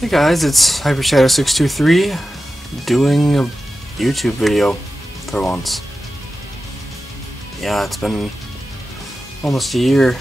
Hey guys, it's HyperShadow623 doing a YouTube video for once. Yeah, it's been almost a year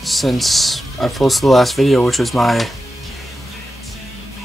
since I posted the last video, which was my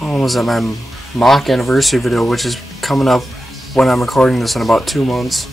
was that my MOC anniversary video, which is coming up when I'm recording this in about two months.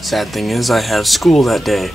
Sad thing is, I have school that day.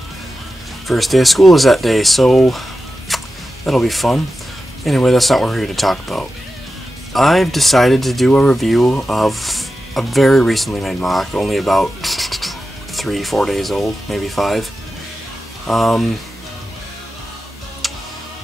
First day of school is that day, so that'll be fun. Anyway, that's not what we're here to talk about. I've decided to do a review of a very recently made MOC, only about three, four days old, maybe five. Um,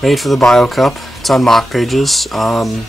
made for the Bio Cup. It's on MOC pages. Um,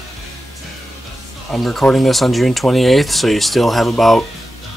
I'm recording this on June 28th, so you still have about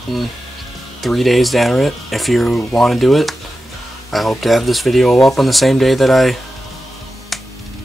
mm, three days to enter it if you want to do it. I hope to have this video up on the same day that I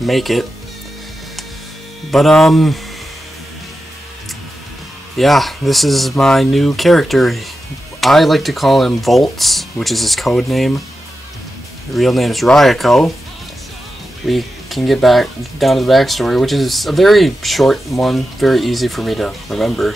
make it. But, um, yeah, this is my new character. I like to call him Voltz, which is his code name. The real name is Raiko. We can get back down to the backstory, which is a very short one, very easy for me to remember.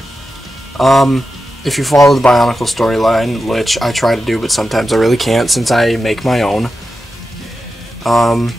Um, if you follow the Bionicle storyline, which I try to do, but sometimes I really can't since I make my own. Um,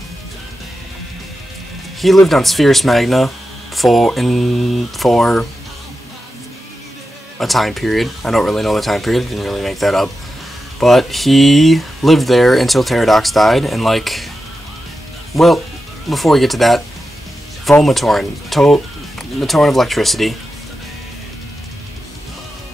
he lived on Spherus Magna for in for a time period. I don't really know the time period. Didn't really make that up. But he lived there until Teridax died, and like, well, before we get to that, Vo-Matoran, to Matoran of Electricity.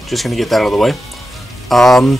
Just gonna get that out of the way. Um,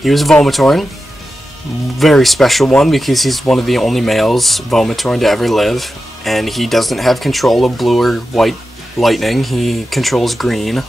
he was a Vo-Matoran, very special one because he's one of the only males Vo-Matoran to ever live, and he doesn't have control of blue or white lightning. He controls green,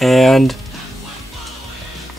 and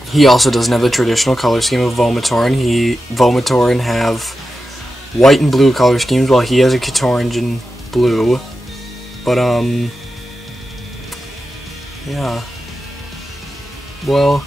he also doesn't have the traditional color scheme of Vo-Matoran. He Vo-Matoran have white and blue color schemes, while he has a Keetorange and blue. But um, yeah. Well,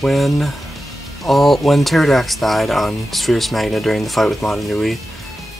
when all when Teridax died on Spherus Magna during the fight with Mata Nui,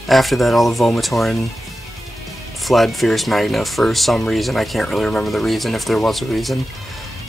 after that all of Vo-Matoran fled Spherus Magna for some reason. I can't really remember the reason, if there was a reason.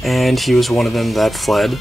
And he was one of them that fled.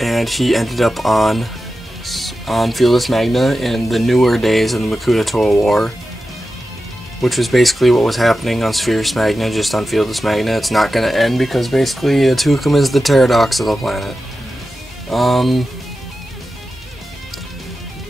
And he ended up on on Fieldus Magna in the newer days of the Makuta Toa War, which was basically what was happening on Spherus Magna, just on Fieldus Magna. It's not going to end because basically Atukum is the Teridax of the planet. Um,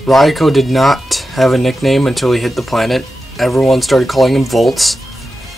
Raiko did not have a nickname until he hit the planet. Everyone started calling him Voltz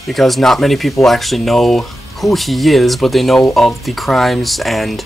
because not many people actually know who he is, but they know of the crimes and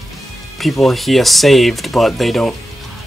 people he has saved, but they don't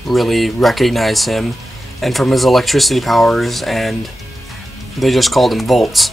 really recognize him. And from his electricity powers, and they just called him Voltz.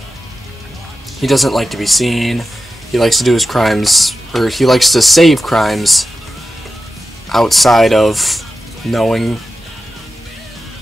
He doesn't like to be seen. He likes to do his crimes, or he likes to save crimes outside of knowing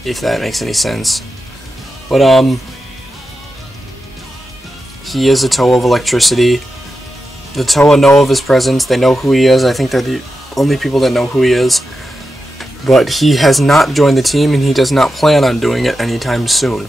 if that makes any sense. But, um, he is a Toa of electricity. The Toa know of his presence, they know who he is. I think they're the only people that know who he is. But he has not joined the team, and he does not plan on doing it anytime soon.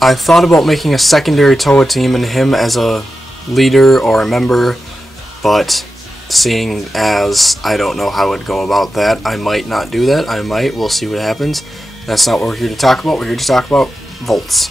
I thought about making a secondary Toa team and him as a leader or a member, but seeing as I don't know how I'd go about that, I might not do that. I might. We'll see what happens. That's not what we're here to talk about. We're here to talk about Voltz.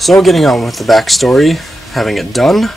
So, getting on with the backstory, having it done,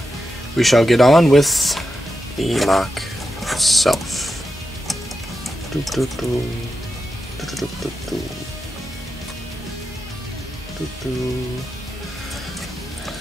we shall get on with the MOC itself.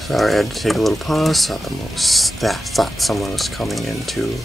Sorry, I had to take a little pause. Thought the most that thought someone was coming in to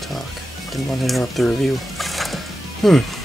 talk. Didn't want to interrupt the review. Hmm.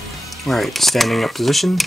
Alright, standing up position.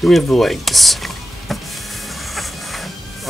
Here we have the legs.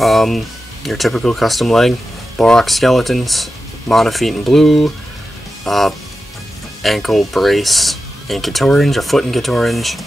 Um, your typical custom leg. Bohrok skeletons, monofeet in blue, uh, ankle brace in Keetorange, a foot in Keetorange,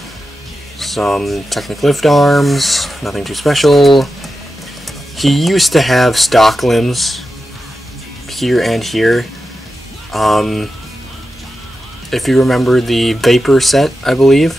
some Technic lift arms, nothing too special. He used to have stock limbs here and here. Um, if you remember the Vapor set, I believe,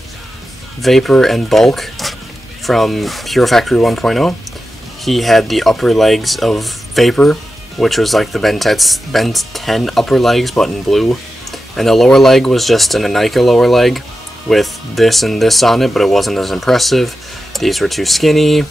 Vapor and Bulk from Hero Factory 1.0. He had the upper legs of Vapor, which was like the Ben, 10 upper legs, but in blue. And the lower leg was just an Inika lower leg with this and this on it, but it wasn't as impressive. These were too skinny.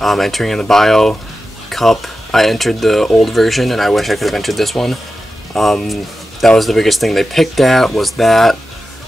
Um, entering in the bio cup, I entered the old version, and I wish I could have entered this one. Um, that was the biggest thing they picked at, was that.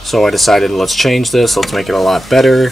So I decided, let's change this, let's make it a lot better.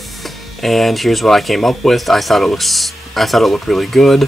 And here's what I came up with. I thought it looks, I thought it looked really good.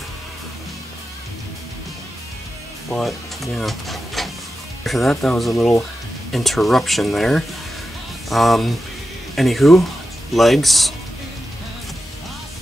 But, yeah. For that, that was a little interruption there. Um, anywho, legs.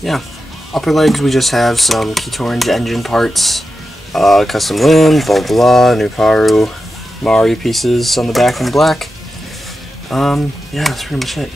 Yeah, upper legs we just have some Keetorange engine parts, uh, custom limbs, blah blah, Nuparu, Mahri pieces on the back in black. Um, yeah, that's pretty much it.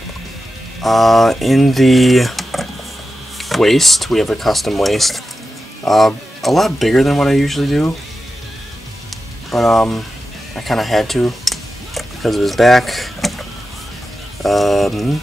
Uh, in the waist, we have a custom waist. Uh, a lot bigger than what I usually do. But, um, I kind of had to because of his back. Um,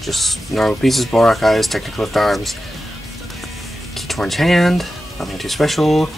just normal pieces, Bohrok eyes, Technic arms, key Keetorange hand, nothing too special.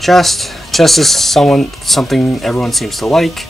Chest, chest is someone something everyone seems to like.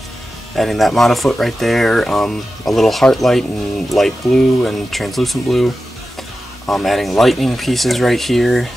Adding that monofoot right there, um, a little heart light in light blue and translucent blue. Um, adding lightning pieces right here.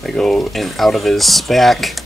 They go in out of his back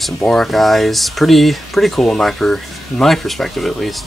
some Bohrok eyes. Pretty pretty cool in my per in my perspective at least.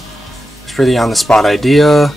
It's pretty on the spot idea,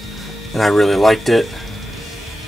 and I really liked it.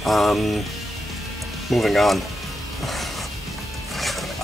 Um, moving on.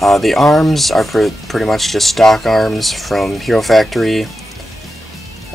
Uh, the arms are pre pretty much just stock arms from Hero Factory.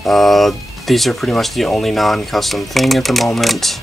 Uh, these are pretty much the only non-custom thing at the moment.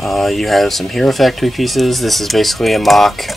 Uh, you have some Hero Factory pieces. This is basically a MOC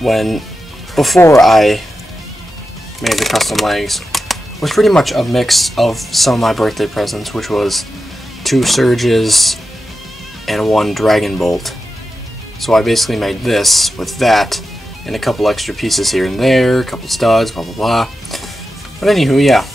when before I made the custom legs was pretty much a mix of some of my birthday presents, which was two Surges and one Dragon Bolt. So I basically made this with that and a couple extra pieces here and there, a couple studs, blah blah blah. But anywho, yeah,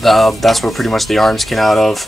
the, that's where pretty much the arms came out of.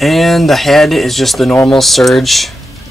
And the head is just the normal Surge,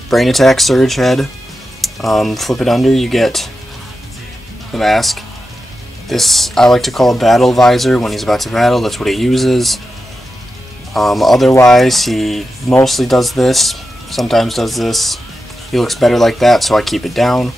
Brain Attack Surge head. Um, flip it under, you get the mask. This I like to call a battle visor when he's about to battle, that's what he uses. Um, otherwise, he mostly does this, sometimes does this. He looks better like that, so I keep it down.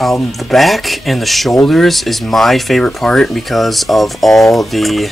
Um, the back and the shoulders is my favorite part because of all the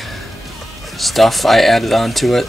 stuff I added onto it.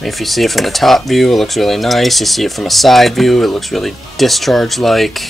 If you see it from the top view, it looks really nice. You see it from a side view, it looks really discharge-like.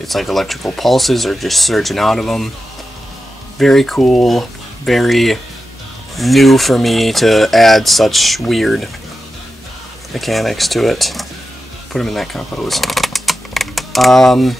It's like electrical pulses are just surging out of them. Very cool, very new for me to add such weird mechanics to it. Put him in that compose. Um,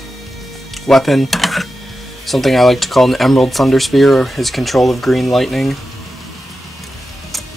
weapon, something I like to call an Emerald Thunder Spear, or his control of green lightning.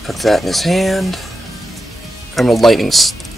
Put that in his hand. Emerald Lightning,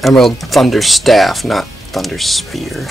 Emerald Thunder Staff, not Thunder Spear.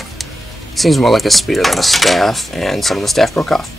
Seems more like a spear than a staff, and some of the staff broke off.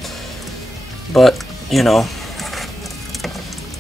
But, you know,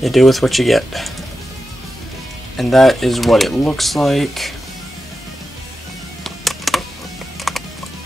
you do with what you get. And that is what it looks like.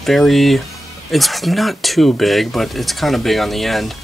Very, it's not too big, but it's kind of big on the end.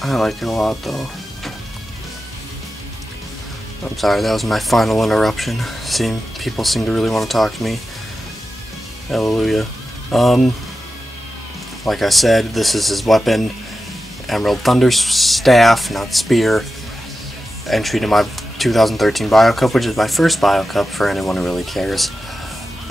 I like it a lot though. I'm sorry, that was my final interruption. People seem to really want to talk to me. Hallelujah. Um, like I said, this is his weapon. Emerald Thunder Staff, not Spear. Entry to my 2013 Bio Cup, which is my first Bio Cup for anyone who really cares.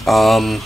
Um,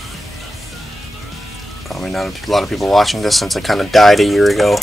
probably not a lot of people watching this since I kind of died a year ago.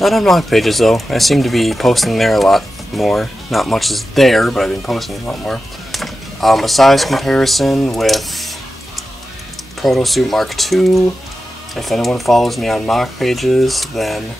Not on MOC pages though. I seem to be posting there a lot more. Not much is there, but I've been posting a lot more. Um, a size comparison with Protosuit Mark II. If anyone follows me on MOC pages, then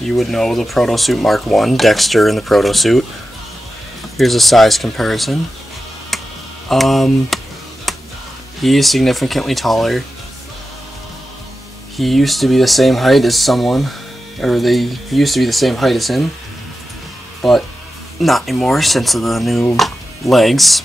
you would know the Protosuit Mark I, Dexter in the Protosuit. Here's a size comparison. Um, he is significantly taller. He used to be the same height as someone, or they used to be the same height as him. but not anymore since of the new legs.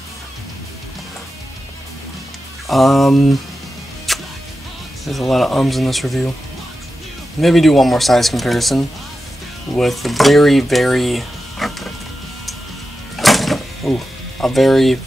Um, there's a lot of ums in this review. Maybe do one more size comparison with the very, very, ooh, a very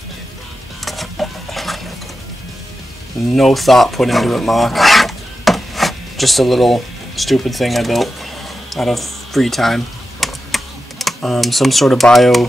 no thought put into it MOC. Just a little stupid thing I built out of free time. Um, some sort of bio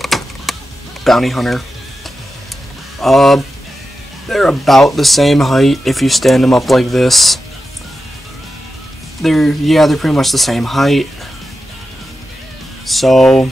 bounty hunter. Uh, they're about the same height if you stand them up like this. They're, yeah, they're pretty much the same height. So,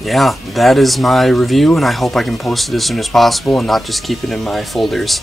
yeah, that is my review, and I hope I can post it as soon as possible and not just keep it in my folders.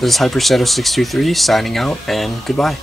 This is HyperShadow623 signing out, and goodbye.